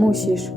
Musisz.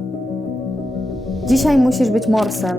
Dzisiaj musisz być morsem.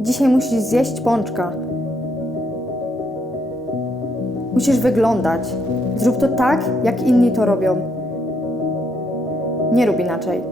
Dzisiaj musisz zjeść pączka. Musisz wyglądać. Zrób to tak, jak inni to robią. Nie rób inaczej.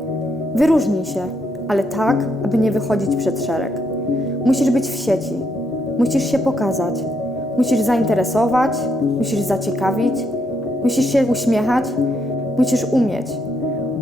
Wyróżnij się, ale tak, aby nie wychodzić przed szereg. Musisz być w sieci. Musisz się pokazać. Musisz zainteresować, musisz zaciekawić, musisz się uśmiechać, musisz umieć.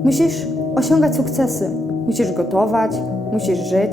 Musisz osiągać sukcesy. Musisz gotować, musisz żyć,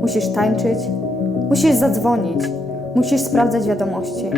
musisz tańczyć, musisz zadzwonić, musisz sprawdzać wiadomości.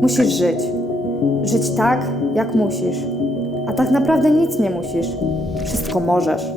Musisz żyć. Żyć tak, jak musisz. A tak naprawdę nic nie musisz. Wszystko możesz.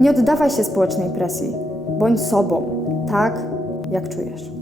Nie oddawaj się społecznej presji. Bądź sobą, tak jak czujesz.